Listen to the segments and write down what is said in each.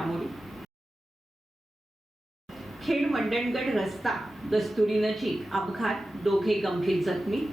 आजच्या घडामोडी खेड मंडणगड रस्ता दस्तुरी नजीक अपघात दोघे गंभीर जखमी.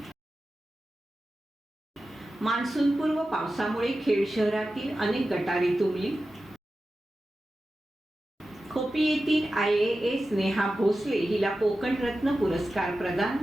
मान्सूनपूर्व पावसामुळे खेड शहरातील अनेक गटारी तुंबली. खोपी येथील I A S Neha Bhosale हिला कोकण रत्न पुरस्कार प्रदान.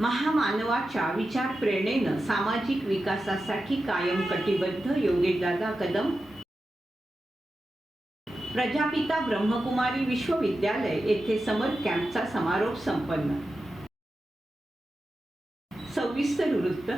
महामानवाच्या विचार प्रेरणेनं सामाजिक विकासासाठी कायम कटिबद्ध योगेशदादा कदम. प्रजापिता ब्रह्मकुमारी विश्वविद्यालय येथे समर कॅम्पचा समारोप संपन्न. सविस्तर वृत्त.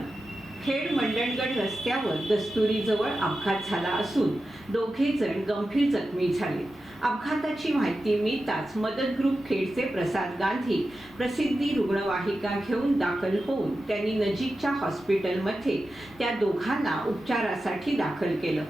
खेड मंडणगड रस्त्यावर दस्तुरीजवळ अपघात झाला असून दोघे जण गंभीर जखमी झाले. अपघाताची माहिती मिळताच मदत ग्रुप खेडचे प्रसाद गांधी प्रसिद्धी रुग्णवाहिका घेऊन दाखल होऊन त्यांनी नजीकच्या हॉस्पिटलमध्ये त्या दोघांना उपचारासाठी दाखल केलं.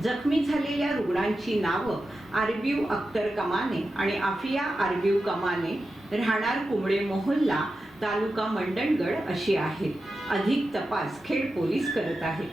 जखमी झालेल्या रुग्णांची नावं आरबीव अख्तर कमाने आणि आफिया आरबीव कमाने राहणार कुंबळे मोहल्ला तालुका मंडणगड अशी आहेत. अधिक तपास खेड पोलीस करत आहेत.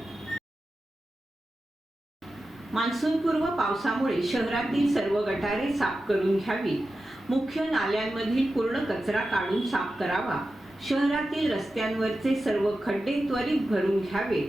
मान्सूनपूर्व पावसामुळे शहरातील सर्व गटारे साफ करून घ्यावी मुख्य नाल्यांमधील पूर्ण कचरा काढून साफ करावा. शहरातील रस्त्यांवरचे सर्व खड्डे त्वरित भरून घ्यावे.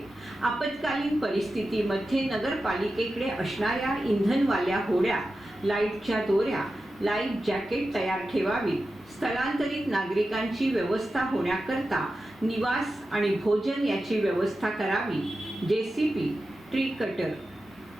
आपत्कालीन परिस्थितीमध्ये नगरपालिकेकडे असणाऱ्या इंधनवाल्या होड्या लाईटच्या दोऱ्या लाईफ जॅकेट तयार ठेवावीत स्थलांतरित नागरिकांची व्यवस्था होण्याकरता निवास आणि भोजन याची व्यवस्था करावी. J C B tree cutter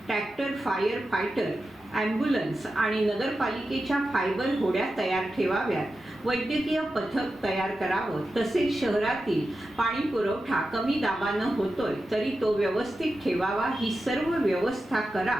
tractor fire fighter ambulance आणि नगरपालिकेच्या फायबर होड्या तयार ठेवाव्यात. वैद्यकीय पथक तयार करावं तसेच शहरातील पाणी पुरवठा कमी दाबानं होतोय तरी तो व्यवस्थित ठेवावा ही सर्व व्यवस्था करा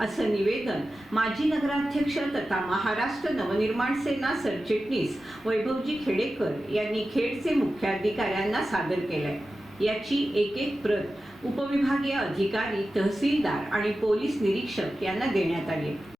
असं निवेदन माजी नगराध्यक्ष तथा महाराष्ट्र नवनिर्माण सेना सरचिटणीस वैभवजी खेडेकर यांनी खेडचे मुख्याधिकाऱ्यांना सादर केलंय याची एक एक प्रत उपविभागीय अधिकारी तहसीलदार आणि पोलीस निरीक्षक यांना देण्यात आली आहे.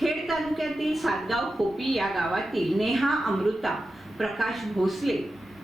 खेड तालुक्यातील सातगाव खोपी या गावातील Neha Amruta Prakash Bhosale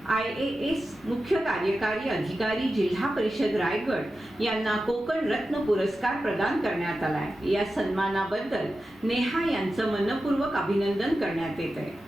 I A S मुख्य कार्यकारी अधिकारी जिल्हा परिषद रायगड यांना कोकण रत्न पुरस्कार प्रदान करण्यात आला आहे या सन्मानाबद्दल नेहा यांचं मनपूर्वक अभिनंदन करण्यात येत आहे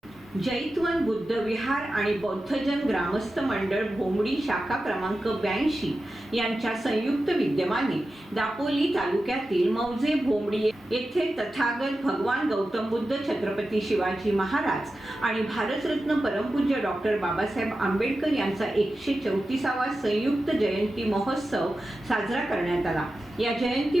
जैतवन बुद्ध विहार आणि बौद्धजन ग्रामस्थ मंडळ भोमडी शाखा क्रमांक ब्याऐंशी यांच्या संयुक्त विद्यमाने दापोली तालुक्यातील मौजे भोमडी येथे तथागत भगवान गौतम बुद्ध छत्रपती शिवाजी महाराज आणि भारतरत्न परमपूज्य डॉक्टर बाबासाहेब आंबेडकर यांचा एकशे चौतीसावा संयुक्त जयंती महोत्सव साजरा करण्यात आला. या जयंती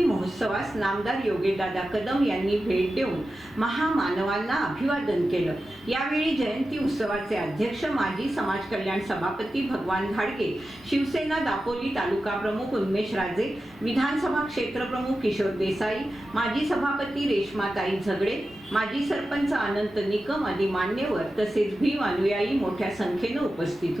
महोत्सवास नामदार योगेदादा कदम यांनी भेट देऊन महामानवांना अभिवादन केलं. यावेळी जयंती उत्सवाचे अध्यक्ष माजी समाज कल्याण सभापती भगवान घाडके शिवसेना दापोली तालुका प्रमुख उन्मेश राजे विधानसभा क्षेत्र प्रमुख किशोर देसाई माजी सभापती रेश्माताई झगडे माजी सरपंच अनंत निकम आदी मान्यवर तसेच भीम अनुयायी मोठ्या संख्येने उपस्थित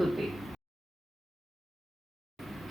होते.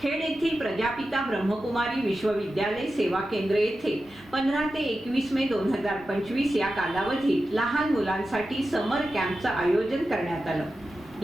खेड येथील प्रजापिता ब्रह्मकुमारी विश्वविद्यालय सेवा केंद्र येथे पंधरा ते एकवीस मे दोन हजार पंचवीस या कालावधीत लहान मुलांसाठी समर कॅम्पचं आयोजन करण्यात आलं.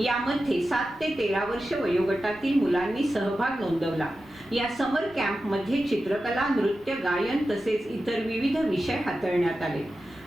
यामध्ये सात ते तेरा वर्ष वयोगटातील मुलांनी सहभाग नोंदवला. या समर कॅम्पमध्ये चित्रकला नृत्य गायन तसेच इतर विविध विषय हाताळण्यात आले.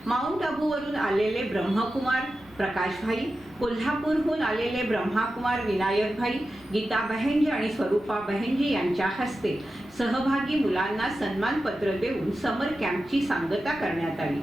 माउंट आबूवरून आलेले ब्रह्मकुमार प्रकाशभाई कोल्हापूरहून आलेले ब्रह्माकुमार विनायकभाई गीता बहेंजी आणि स्वरूपा बहेंजी यांच्या हस्ते सहभागी मुलांना सन्मानपत्र देऊन समर कॅम्पची सांगता करण्यात आली.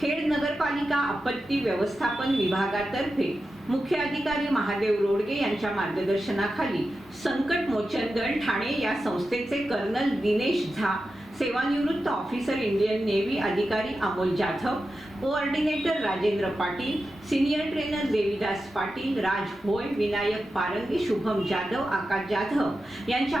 खेड नगरपालिका आपत्ती व्यवस्थापन विभागातर्फे मुख्य अधिकारी महादेव रोडगे यांच्या मार्गदर्शनाखाली संकट मोचन दल ठाणे या संस्थेचे कर्नल दिनेश झा सेवानिवृत्त ऑफिसर इंडियन नेव्ही अधिकारी Amol Jadhav coordinator Rajendra Patil senior trainer Devidas Patil Raj होय विनायक पारंगी शुभम जाधव आकाश जाधव यांच्या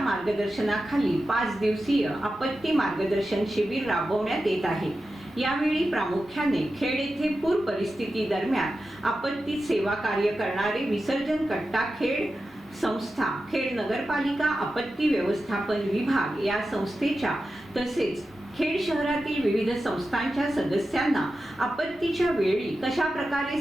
मार्गदर्शनाखाली पाच दिवसीय आपत्ती मार्गदर्शन शिबिर राबवण्यात येत आहे. यावेळी प्रामुख्याने खेड येथे पूर परिस्थिती दरम्यान आपत्ती सेवा कार्य करणारे विसर्जन कट्टा खेड संस्था खेड नगरपालिका आपत्ती व्यवस्थापन विभाग या संस्थेच्या तसेच खेड शहरातील विविध संस्थांच्या सदस्यांना आपत्तीच्या वेळी कशा प्रकारे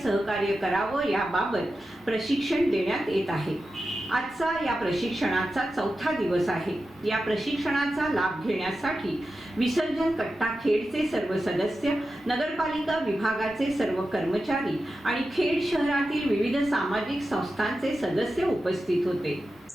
सहकार्य करावं याबाबत प्रशिक्षण देण्यात येत आहे आजचा या प्रशिक्षणाचा चौथा दिवस आहे या प्रशिक्षणाचा लाभ घेण्यासाठी विसर्जन कट्टा खेडचे सर्व सदस्य नगरपालिका विभागाचे सर्व कर्मचारी आणि खेड शहरातील विविध सामाजिक संस्थांचे सदस्य उपस्थित होते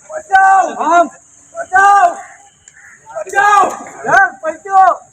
बचाओ बचाओ बचाओ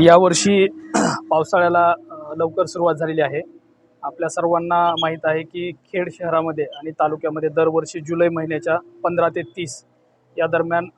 यावर्षी पावसाळ्याला लवकर सुरुवात झालेली आहे. आपल्या सर्वांना माहीत आहे की खेड शहरामध्ये आणि तालुक्यामध्ये दरवर्षी जुलै महिन्याच्या पंधरा ते तीस या दरम्यान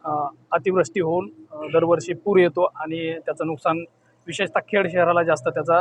अतिवृष्टी होऊन दरवर्षी पूर येतो आणि त्याचं नुकसान विशेषतः खेड शहराला जास्त त्याचा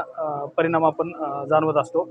परिणाम आपण जाणवत असतो.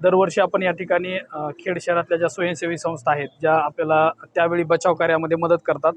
दरवर्षी आपण या ठिकाणी खेड शहरातल्या ज्या स्वयंसेवी संस्था आहेत ज्या आपल्याला त्यावेळी बचाव कार्यामध्ये मदत करतात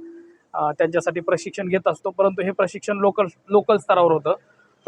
त्यांच्यासाठी प्रशिक्षण घेत असतो. परंतु हे प्रशिक्षण लोकल लोकल स्तरावर होतं.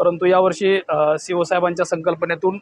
परंतु यावर्षी सी ओ साहेबांच्या संकल्पनेतून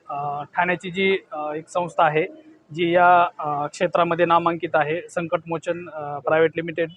ठाण्याची जी एक संस्था आहे जी या क्षेत्रामध्ये नामांकित आहे संकटमोचन प्रायव्हेट लिमिटेड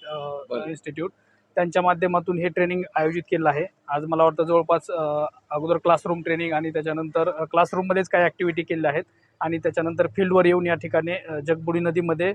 इन्स्टिट्यूट त्यांच्या माध्यमातून हे ट्रेनिंग आयोजित केलं आहे. आज मला वाटतं जवळपास अगोदर क्लासरूम ट्रेनिंग आणि त्याच्यानंतर क्लासरूममध्येच काही ॲक्टिव्हिटी केल्या आहेत. आणि त्याच्यानंतर फील्डवर येऊन या ठिकाणी जगबुडी नदीमध्ये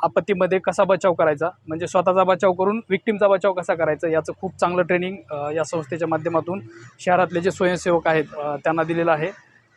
आपत्तीमध्ये कसा बचाव करायचा? म्हणजे स्वतःचा बचाव करून विक्टीमचा बचाव कसा करायचा? याचं खूप चांगलं ट्रेनिंग या संस्थेच्या माध्यमातून शहरातले जे स्वयंसेवक आहेत त्यांना दिलेलं आहे.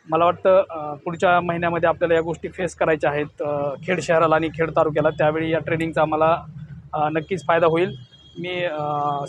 मला वाटतं पुढच्या महिन्यामध्ये आपल्याला या गोष्टी फेस करायच्या आहेत खेड शहराला आणि खेड तालुक्याला. त्यावेळी या ट्रेनिंगचा आम्हाला नक्कीच फायदा होईल. मी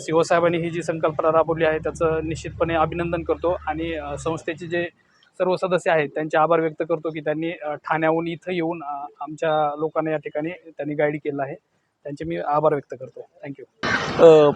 सी ओ साहेबांनी ही जी संकल्पना राबवली आहे त्याचं निश्चितपणे अभिनंदन करतो आणि संस्थेचे जे सर्व सदस्य आहेत त्यांचे आभार व्यक्त करतो की त्यांनी ठाण्याहून इथं येऊन आमच्या लोकांना या ठिकाणी त्यांनी गाईड केलं आहे. त्यांचे मी आभार व्यक्त करतो. थँक्यू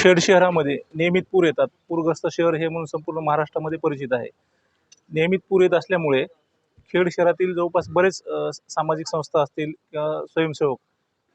खेड शहरामध्ये नियमित पूर येतात. पूरग्रस्त शहर हे म्हणून संपूर्ण महाराष्ट्रामध्ये परिचित आहे. नियमित पूर येत असल्यामुळे खेड शहरातील जवळपास बरेच सामाजिक संस्था असतील किंवा स्वयंसेवक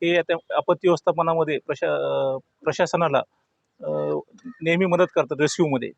हे आता आपत्ती व्यवस्थापनामध्ये प्रशा प्रशासनाला नेहमी मदत करतात रेस्क्यूमध्ये.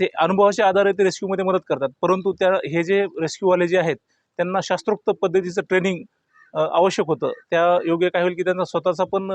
ते अनुभवाच्या आधारे ते रेस्क्यूमध्ये मदत करतात. परंतु त्या हे जे रेस्क्यूवाले जे आहेत त्यांना शास्त्रोक्त पद्धतीचं ट्रेनिंग आवश्यक होतं. त्या योग्य काय होईल की त्यांचा स्वतःचा पण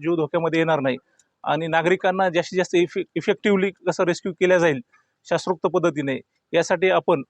जीव धोक्यामध्ये येणार नाही. आणि नागरिकांना जास्तीत जास्त इफे इफेक्टिव्हली कसं रेस्क्यू केल्या जाईल शास्त्रोक्त पद्धतीने यासाठी आपण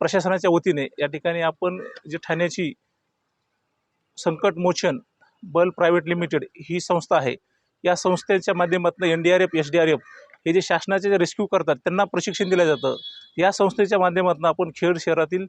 प्रशासनाच्या वतीने या ठिकाणी आपण जे ठाण्याची संकट मोचन बल प्रायव्हेट लिमिटेड ही संस्था आहे. या संस्थेच्या माध्यमातून N D R F S D R F हे जे शासनाचे जे रेस्क्यू करतात त्यांना प्रशिक्षण दिलं जातं. या संस्थेच्या माध्यमातून आपण खेड शहरातील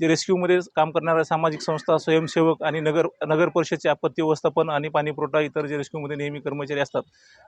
जे रेस्क्यूमध्ये काम करणाऱ्या सामाजिक संस्था स्वयंसेवक आणि नगर नगर परिषदचे आपत्ती व्यवस्थापन आणि पाणीपुरवठा इतर जे रेस्क्यूमध्ये नेहमी कर्मचारी असतात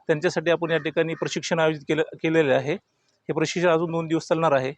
त्यांच्यासाठी आपण या ठिकाणी प्रशिक्षण आयोजित केलं केलेले आहे. हे प्रशिक्षण अजून दोन दिवस चालणार आहे.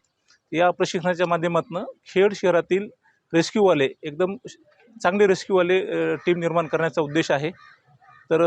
या प्रशिक्षणाच्या माध्यमातून खेड शहरातील रेस्क्यूवाले एकदम चांगले रेस्क्यूवाले टीम निर्माण करण्याचा उद्देश आहे. तर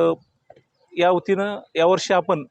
या वतीनं यावर्षी आपण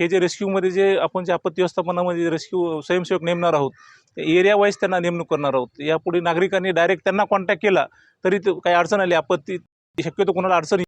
हे जे रेस्क्यूमध्ये जे आपण जे आपत्ती व्यवस्थापनामध्ये रेस्क्यू स्वयंसेवक नेमणार आहोत एरिया वाईज त्यांना नेमणूक करणार आहोत. यापुढे नागरिकांनी डायरेक्ट त्यांना कॉन्टॅक्ट केला तरी तो काही अडचण आली आपत्ती शक्यतो कोणाला अडचण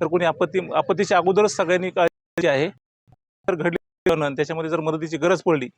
तर कोणी आपत्ती आपत्तीच्या अगोदरच सगळ्यांनी काळजी आहे. तर घडली आणि त्याच्यामध्ये जर मदतीची गरज पडली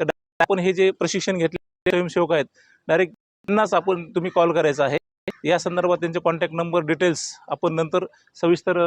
तर आपण हे जे प्रशिक्षण घेतले स्वयंसेवक आहेत डायरेक्ट त्यांनाच आपण तुम्ही कॉल करायचा आहे. या संदर्भात त्यांचे कॉन्टॅक्ट नंबर डिटेल्स आपण नंतर सविस्तर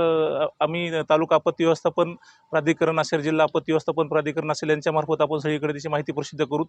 आम्ही तालुका आपत्ती व्यवस्थापन प्राधिकरण असेल जिल्हा आपत्ती व्यवस्थापन प्राधिकरण असेल यांच्यामार्फत आपण सगळीकडे त्याची माहिती प्रसिद्ध करू.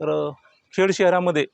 तर खेड शहरामध्ये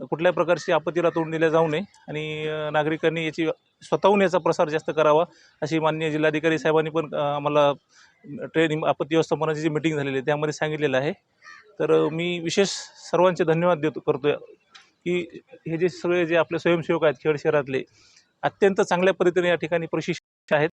कुठल्याही प्रकारची आपत्तीला तोंड दिल्या जाऊ नये आणि नागरिकांनी याची स्वतःहून याचा प्रसार जास्त करावा अशी माननीय जिल्हाधिकारी साहेबांनी पण आम्हाला ट्रेनिंग आपत्ती व्यवस्थापनाची जी मिटिंग झालेली आहे त्यामध्ये सांगितलेलं आहे. तर मी विशेष सर्वांचे धन्यवाद देतो करतो की हे जे सगळे जे आपले स्वयंसेवक आहेत खेड शहरातले अत्यंत चांगल्या पद्धतीने या ठिकाणी प्रशिक्षित आहेत.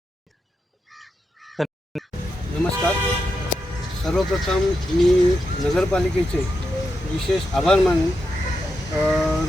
नमस्कार. सर्वप्रथम मी नगरपालिकेचे विशेष आभार मानून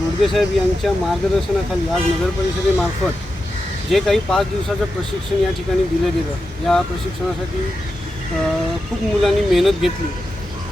रोडगेसाहेब यांच्या मार्गदर्शनाखाली आज नगर परिषदेमार्फत जे काही पाच दिवसाचं प्रशिक्षण या ठिकाणी दिलं गेलं या प्रशिक्षणासाठी खूप मुलांनी मेहनत घेतली.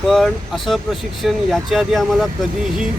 पण असं प्रशिक्षण याच्या आधी आम्हाला कधीही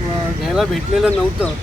घ्यायला भेटलेलं नव्हतं.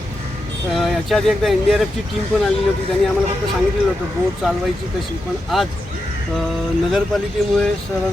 याच्या आधी एकदा एन डी आर एफची टीम पण आलेली होती. त्यांनी आम्हाला फक्त सांगितलेलं होतं बोट चालवायची कशी? पण आज नगरपालिकेमुळे सर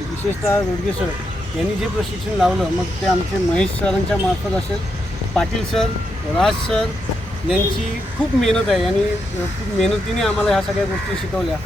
विशेषतः रोडगे सर यांनी जे प्रशिक्षण लावलं मग ते आमचे महेश सरांच्या मार्फत असेल पाटील सर राज सर यांची खूप मेहनत आहे. आणि खूप मेहनतीने आम्हाला ह्या सगळ्या गोष्टी शिकवल्या.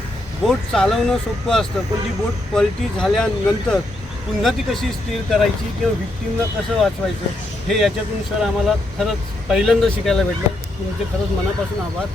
बोट चालवणं सोपं असतं पण ती बोट पलटी झाल्यानंतर पुन्हा ती कशी स्थिर करायची किंवा व्हिक्टीमला कसं वाचवायचं हे याच्यातून सर आम्हाला खरंच पहिल्यांदा शिकायला भेटलं. तुमचे खरंच मनापासून आभार.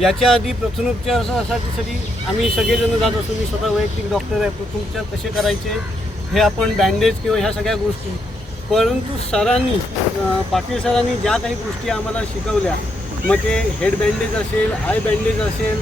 याच्या आधी प्रथमोपचारसाठी आम्ही सगळेजण जात असतो. मी स्वतः वैयक्तिक डॉक्टर आहे. प्रथमोपचार कसे करायचे हे आपण बँडेज किंवा ह्या सगळ्या गोष्टी. परंतु सरांनी पाटील सरांनी ज्या काही गोष्टी आम्हाला शिकवल्या मग ते हेड बँडेज असेल आय बँडेज असेल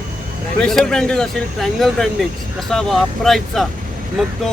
प्रेशर बँडेज असेल ट्रँगल बँडेज कसा वापरायचा मग तो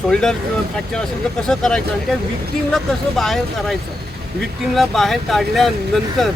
शोल्डर फ्रॅक्चर असेल तर कसं करायचं? आणि त्या विक्टीमला कसं बाहेर करायचं? विक्टीमला बाहेर काढल्यानंतर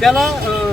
त्याला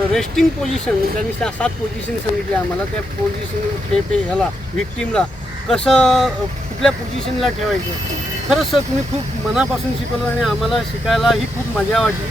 रेस्टिंग म्हणजे पोझिशन त्यांनी त्या सात पोझिशन सांगितले आम्हाला. त्या पोझिशन पे पे ह्याला विक्टीमला कसं कुठल्या पोझिशनला ठेवायचं? खरंच सर तुम्ही खूप मनापासून शिकवलं आणि आम्हाला शिकायलाही खूप मजा वाटली.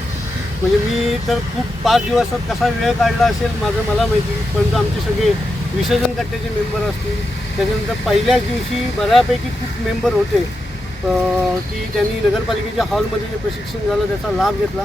म्हणजे मी तर खूप पाच दिवसात कसा वेळ काढला असेल माझं मला माहिती पण आमचे सगळे विसर्जन कट्ट्याचे मेंबर असतील. त्याच्यानंतर पहिल्याच दिवशी बऱ्यापैकी खूप मेंबर होते. की त्यांनी नगरपालिकेच्या हॉलमध्ये जे प्रशिक्षण झालं त्याचा लाभ घेतला.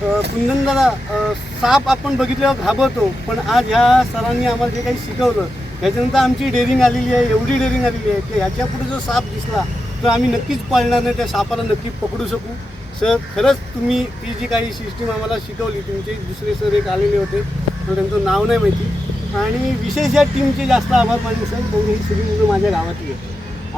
कुंदन कुंदनदादा साप आपण बघितल्यावर घाबरतो पण आज ह्या सरांनी आम्हाला जे काही शिकवलं त्याच्यानंतर आमची डेअरिंग आलेली आहे एवढी डेअरिंग आलेली आहे की ह्याच्या पुढे जर साप दिसला तर आम्ही नक्कीच पाळणार नाही त्या सापाला नक्की पकडू शकू. सर खरंच तुम्ही ती जी काही सिस्टीम आम्हाला शिकवली तुमचे दुसरे सर एक आलेले होते तर त्यांचं नाव नाही माहिती. आणि विशेष या टीमचे जास्त आभार मानले सर. कारण ही सगळी मुलं माझ्या गावातली आहेत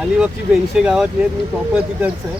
अलिबागची बेनशे गावातली आहेत मी प्रॉपर तिकडचं आहे.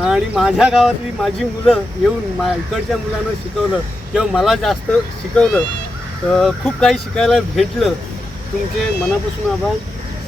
आणि माझ्या गावातली माझी मुलं येऊन मा इकडच्या मुलांना शिकवलं किंवा मला जास्त शिकवलं खूप काही शिकायला भेटलं. तुमचे मनापासून आभार.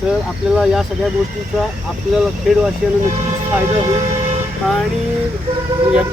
सर आपल्याला या सगळ्या गोष्टीचा आपल्याला खेडवासियांना नक्कीच फायदा होईल. आणि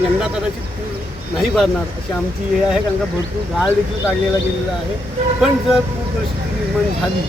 यंदा कदाचित पूर नाही भरणार अशी आमची हे आहे कारण का भरपूर गाळ देखील काढलेला गेलेला आहे पण जर पूर परिस्थिती निर्माण झाली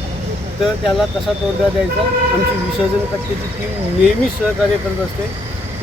तर त्याला कसा तोडगा द्यायचा आमची विसर्जन कट्ट्याची टीम नेहमी सहकार्य करत असते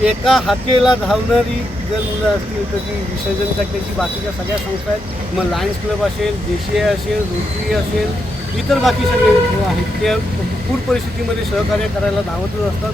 एका हाकेला धावणारी जर मुलं असतील तर ती विसर्जन कट्ट्याची बाकीच्या सगळ्या संस्था आहेत मग लायन्स क्लब असेल देशीय असेल रोटरी असेल इतर बाकी सगळे आहेत ते पूर परिस्थितीमध्ये सहकार्य करायला धावतच असतात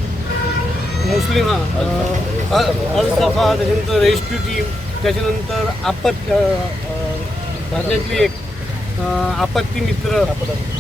मुस्लिम हा अल सफा त्याच्यानंतर रेस्क्यू टीम त्याच्यानंतर आपत राज्यातली एक आपत्ती मित्र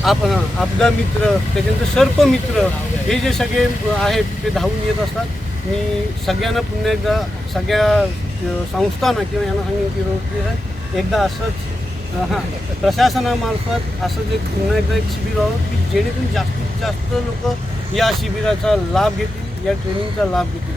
आप आपदा मित्र त्याच्यानंतर सर्प मित्र हे जे सगळे आहेत ते धावून येत असतात. मी सगळ्यांना पुन्हा एकदा सगळ्या संस्थांना किंवा यांना सांगेन की एकदा असंच हां प्रशासनामार्फत असंच जे पुन्हा एकदा एक शिबिर व्हावं की जेणेकरून जास्तीत जास्त लोक या शिबिराचा लाभ घेतील या ट्रेनिंगचा लाभ घेतील.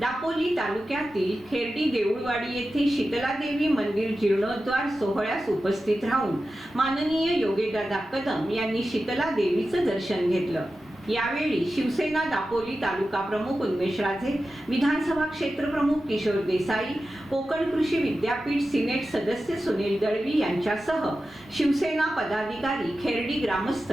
दापोली तालुक्यातील खेर्डी देऊळवाडी येथे शीतलादेवी मंदिर जीर्णोद्धार सोहळ्यास उपस्थित राहून माननीय योगेदादा कदम यांनी शीतला देवीचं दर्शन घेतलं. यावेळी शिवसेना दापोली तालुका प्रमुख उन्मेश राजे विधानसभा क्षेत्र प्रमुख किशोर देसाई कोकण कृषी विद्यापीठ सिनेट सदस्य सुनील दळवी यांच्यासह शिवसेना पदाधिकारी खेर्डी ग्रामस्थ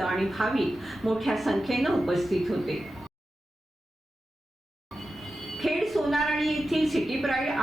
आणि भाविक मोठ्या संख्येनं उपस्थित होते.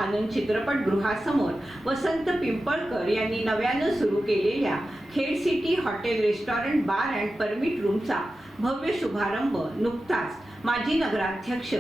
आनंद चित्रपटगृहासमोर वसंत पिंपळकर यांनी नव्यानं सुरू केलेल्या Khed city hotel restaurant bar and permit रूमचा भव्य शुभारंभ नुकताच माजी नगराध्यक्ष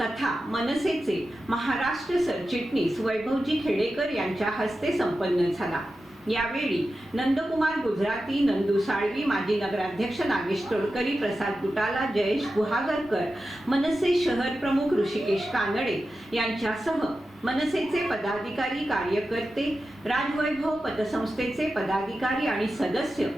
तथा मनसेचे महाराष्ट्र सरचिटणीस वैभवजी खेडेकर यांच्या हस्ते संपन्न झाला. यावेळी नंदकुमार गुजराती नंदू साळवी माजी नगराध्यक्ष नागेश तोडकरी प्रसाद गुटाला जयेश गुहागरकर मनसे शहर प्रमुख ऋषिकेश कानडे यांच्यासह मनसेचे पदाधिकारी कार्यकर्ते राजवैभव पतसंस्थेचे पदाधिकारी आणि सदस्य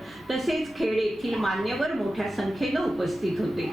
तसेच खेड येथील मान्यवर मोठ्या संख्येनं उपस्थित होते.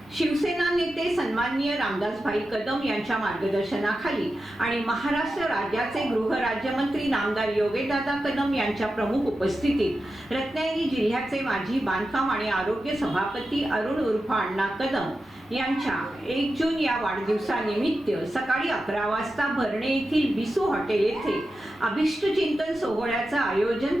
शिवसेना नेते सन्माननीय रामदासभाई कदम यांच्या मार्गदर्शनाखाली आणि महाराष्ट्र राज्याचे गृहराज्यमंत्री नामदार योगेदादा कदम यांच्या प्रमुख उपस्थितीत रत्नागिरी जिल्ह्याचे माजी बांधकाम आणि आरोग्य सभापती अरुण उर्फ अण्णा कदम यांच्या एक जून या वाढदिवसानिमित्त सकाळी अकरा वाजता भरणे येथील बिसू हॉटेल येथे अभिष्ट चिंतन सोहळ्याचं आयोजन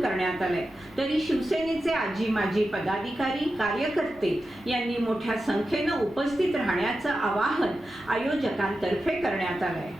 करण्यात आलंय. तरी शिवसेनेचे आजी माजी पदाधिकारी कार्यकर्ते यांनी मोठ्या संख्येनं उपस्थित राहण्याचं आवाहन आयोजकांतर्फे करण्यात आलंय.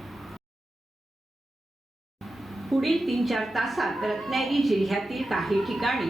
पुढील तीन चार तासात रत्नागिरी जिल्ह्यातील काही ठिकाणी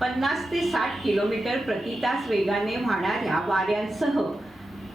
पन्नास ते साठ किलोमीटर प्रति तास वेगाने वाहणाऱ्या वाऱ्यांसह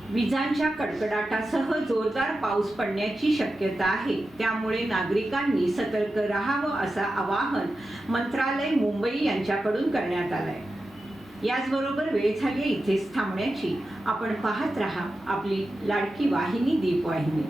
विजांच्या कडकडाटासह जोरदार पाऊस पडण्याची शक्यता आहे. त्यामुळे नागरिकांनी सतर्क राहावं असं आवाहन मंत्रालय मुंबई यांच्याकडून करण्यात आलंय. याचबरोबर वेळ झाली इथेच थांबण्याची. आपण पाहत राहा आपली लाडकी वाहिनी दीपवाहिनी.